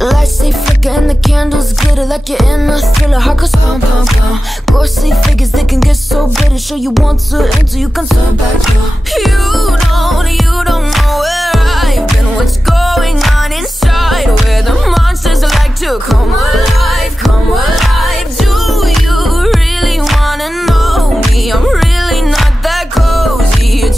Lights stay flicker and the candles glitter like you're in a thriller. Heart goes pump, pump, pump. Ghostly figures, they can get so bitter. Show you want to enter, you can turn back. You.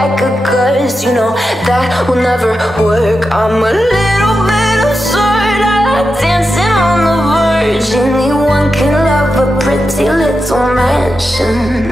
Like a curse You know that will never work I'm a little bit absurd I like dancing on the verge Anyone can love a pretty little mansion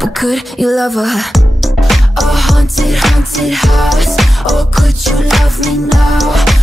But could you love a a haunted, haunted house? Or could you love me now?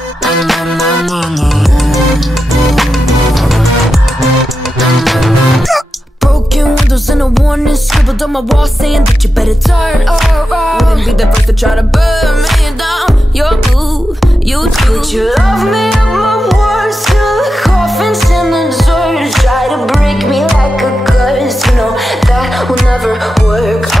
Broken windows and a warning scribbled on my wall saying that you better turn around. Wouldn't be the first to try to burn me down. Your move, you do. Would you love me at my worst? Till the coffin's in the dirt. Try to break me like a curse. You know that will never work.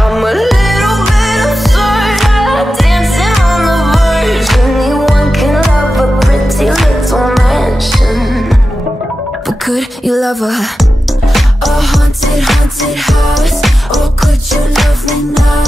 You love her. A haunted, haunted house? Or could you love me now?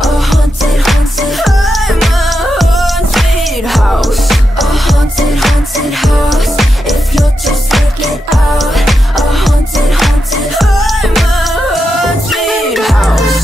A haunted, haunted I'm a haunted house. A haunted, haunted house. If you're too scared, get out. A haunted, haunted I'm a haunted house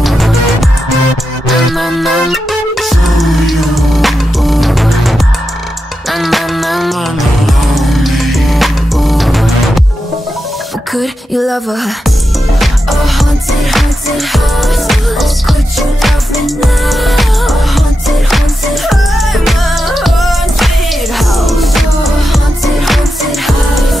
could you love a a haunted, haunted house? Or could you love me now? A haunted, haunted I'm a haunted house. A haunted, haunted house.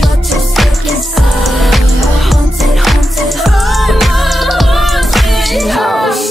You're too get out A haunted, haunted I'm haunted house.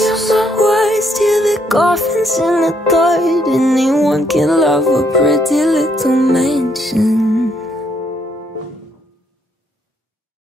Words till the coffin's in the third Anyone can love a pretty little